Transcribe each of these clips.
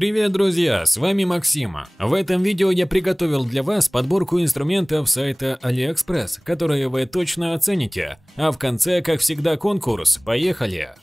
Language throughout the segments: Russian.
Привет, друзья, с вами Максима. В этом видео я приготовил для вас подборку инструментов сайта AliExpress, которые вы точно оцените. А в конце, как всегда, конкурс. Поехали!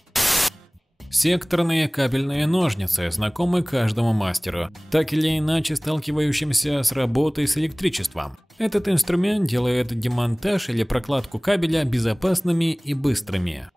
Секторные кабельные ножницы знакомы каждому мастеру, так или иначе сталкивающимся с работой с электричеством. Этот инструмент делает демонтаж или прокладку кабеля безопасными и быстрыми.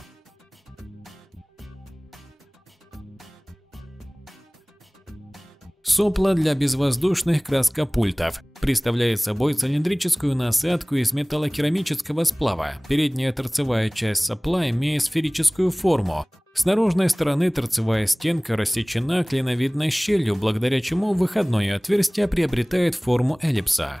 Сопла для безвоздушных краскопультов. Представляет собой цилиндрическую насадку из металлокерамического сплава. Передняя торцевая часть сопла имеет сферическую форму. С наружной стороны торцевая стенка рассечена клиновидной щелью, благодаря чему выходное отверстие приобретает форму эллипса.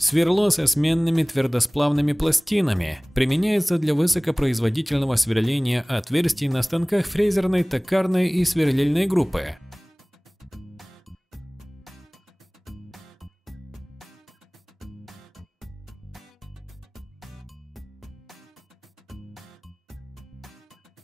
Сверло со сменными твердосплавными пластинами применяется для высокопроизводительного сверления отверстий на станках фрезерной, токарной и сверлильной группы.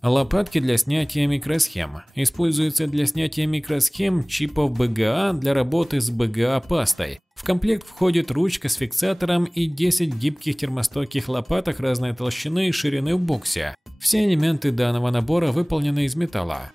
Лопатки для снятия микросхем. Используются для снятия микросхем чипов BGA для работы с BGA пастой. В комплект входит ручка с фиксатором и 10 гибких термостойких лопаток разной толщины и ширины в боксе. Все элементы данного набора выполнены из металла.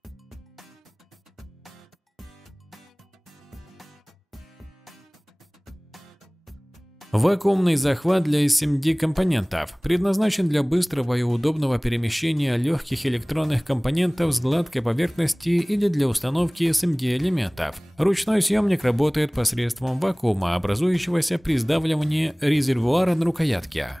Вакуумный захват для SMD компонентов предназначен для быстрого и удобного перемещения легких электронных компонентов с гладкой поверхности или для установки SMD элементов. Ручной съемник работает посредством вакуума, образующегося при сдавливании резервуара на рукоятке.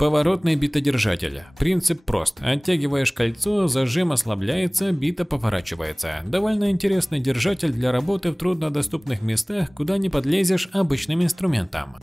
Поворотный битодержатель. Принцип прост. Оттягиваешь кольцо, зажим ослабляется, бита поворачивается. Довольно интересный держатель для работы в труднодоступных местах, куда не подлезешь обычным инструментом.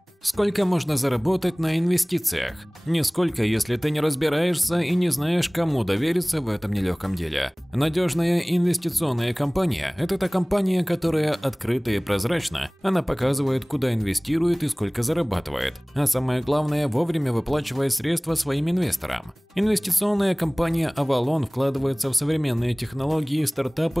Сколько можно заработать на инвестициях? Нисколько, если ты не разбираешься и не знаешь, кому довериться в этом нелегком деле. Надежная инвестиционная компания – это та компания, которая открыта и прозрачна. Она показывает, куда инвестирует и сколько зарабатывает. А самое главное, вовремя выплачивает средства своим инвесторам. Инвестиционная компания Avalon вкладывается в современные технологии и стартапы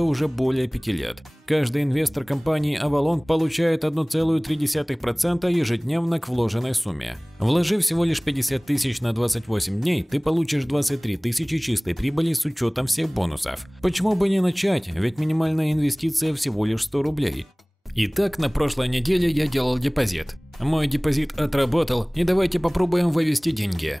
уже более пяти лет. Каждый инвестор компании Avalon получает 1,3% ежедневно к вложенной сумме. Вложив всего лишь 50 тысяч на 28 дней, ты получишь 23 тысячи чистой прибыли с учетом всех бонусов. Почему бы не начать, ведь минимальная инвестиция всего лишь 100 рублей. Итак, на прошлой неделе я делал депозит. Мой депозит отработал, и давайте попробуем вывести деньги.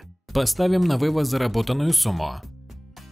Поставим на вывод заработанную сумму.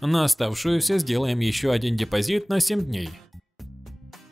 На оставшуюся сделаем еще один депозит на 7 дней.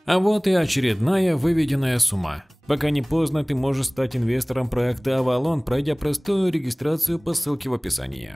А вот и очередная выведенная сумма. Пока не поздно, ты можешь стать инвестором проекта Avalon, пройдя простую регистрацию по ссылке в описании.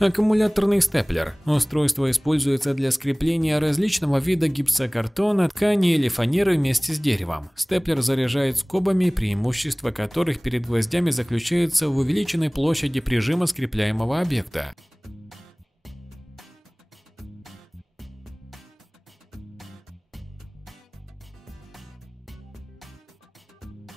Аккумуляторный степлер. Устройство используется для скрепления различного вида гипсокартона, ткани или фанеры вместе с деревом. Степлер заряжает скобами, преимущество которых перед гвоздями заключается в увеличенной площади прижима скрепляемого объекта.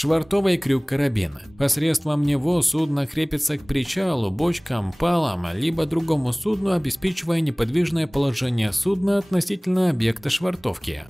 Швартовый крюк-карабин. Посредством него судно крепится к причалу, бочкам, палам, либо другому судну, обеспечивая неподвижное положение судна относительно объекта швартовки.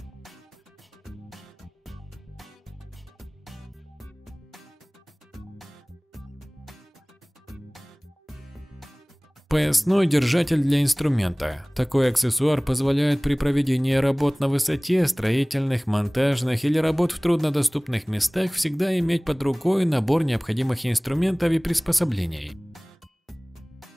Поясной держатель для инструмента. Такой аксессуар позволяет при проведении работ на высоте, строительных, монтажных или работ в труднодоступных местах всегда иметь под рукой набор необходимых инструментов и приспособлений.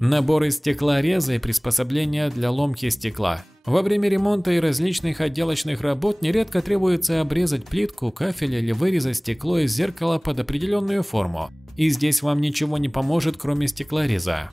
Набор из стеклореза и приспособления для ломки стекла. Во время ремонта и различных отделочных работ нередко требуется обрезать плитку, кафель или вырезать стекло из зеркала под определенную форму. И здесь вам ничего не поможет, кроме стеклореза.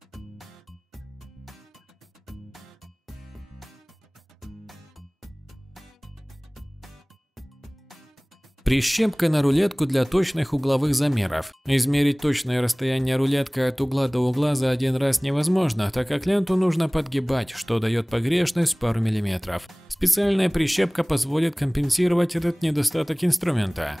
Прищепка на рулетку для точных угловых замеров. Измерить точное расстояние рулетка от угла до угла за один раз невозможно, так как ленту нужно подгибать, что дает погрешность пару миллиметров. Специальная прищепка позволит компенсировать этот недостаток инструмента.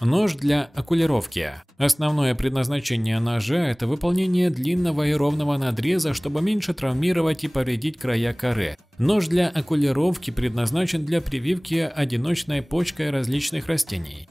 Нож для окулировки. Основное предназначение ножа – это выполнение длинного и ровного надреза, чтобы меньше травмировать и повредить края коры. Нож для окулировки предназначен для прививки одиночной почкой различных растений.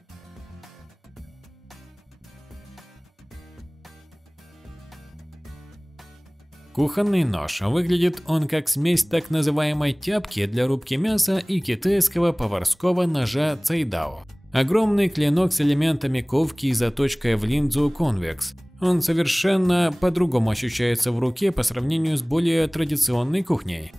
Кухонный нож. Выглядит он как смесь так называемой тяпки для рубки мяса и китайского поварского ножа цайдао. Огромный клинок с элементами ковки и заточкой в линзу конвекс. Он совершенно по-другому ощущается в руке по сравнению с более традиционной кухней.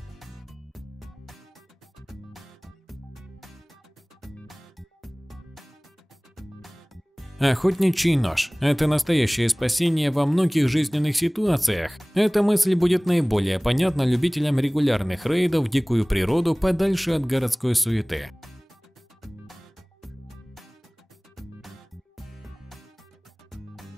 Охотничий нож – это настоящее спасение во многих жизненных ситуациях. Эта мысль будет наиболее понятна любителям регулярных рейдов в дикую природу подальше от городской суеты.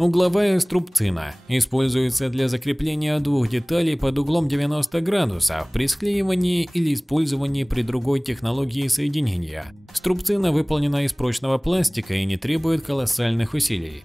Угловая струбцина используется для закрепления двух деталей под углом 90 градусов при склеивании или использовании при другой технологии соединения. Струбцина выполнена из прочного пластика и не требует колоссальных усилий.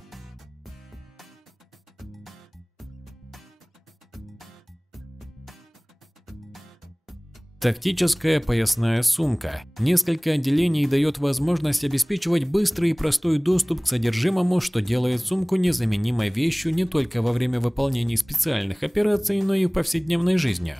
Тактическая поясная сумка. Несколько отделений дает возможность обеспечивать быстрый и простой доступ к содержимому, что делает сумку незаменимой вещью не только во время выполнения специальных операций, но и в повседневной жизни.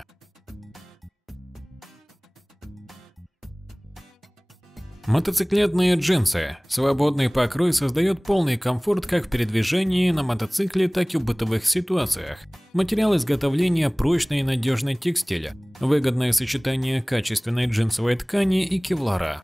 Мотоциклетные джинсы. Свободный покрой создает полный комфорт как в передвижении на мотоцикле, так и в бытовых ситуациях. Материал изготовления прочный и надежный текстиль. Выгодное сочетание качественной джинсовой ткани и кевлара.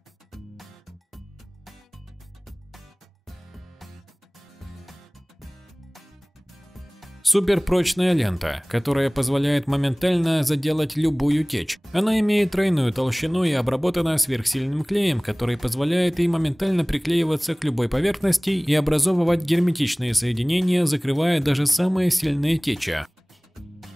Суперпрочная лента, которая позволяет моментально заделать любую течь. Она имеет тройную толщину и обработана сверхсильным клеем, который позволяет ей моментально приклеиваться к любой поверхности и образовывать герметичные соединения, закрывая даже самые сильные течи.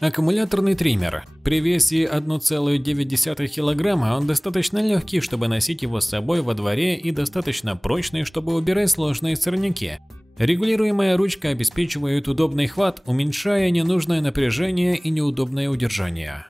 Аккумуляторный триммер. При весе 1,9 кг он достаточно легкий, чтобы носить его с собой во дворе и достаточно прочный, чтобы убирать сложные сорняки. Регулируемая ручка обеспечивает удобный хват, уменьшая ненужное напряжение и неудобное удержание.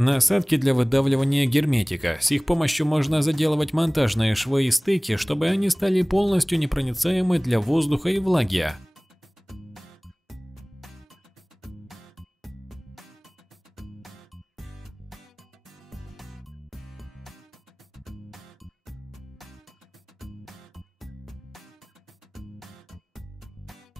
Насадки для выдавливания герметика. С их помощью можно заделывать монтажные швы и стыки, чтобы они стали полностью непроницаемы для воздуха и влаги.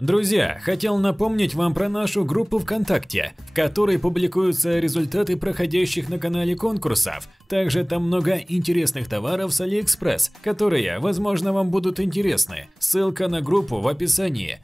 Друзья, хотел напомнить вам про нашу группу ВКонтакте, которой публикуются результаты проходящих на канале конкурсов. Также там много интересных товаров с Алиэкспресс, которые, возможно, вам будут интересны. Ссылка на группу в описании.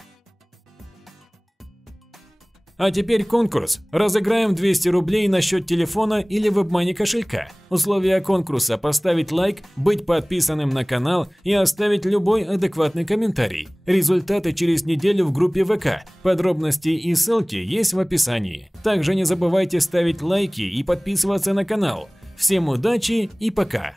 А теперь конкурс. Разыграем 200 рублей на счет телефона или WebMoney кошелька. Условия конкурса – поставить лайк, быть подписанным на канал и оставить любой адекватный комментарий. Результаты через неделю в группе ВК. Подробности и ссылки есть в описании. Также не забывайте ставить лайки и подписываться на канал. Всем удачи и пока!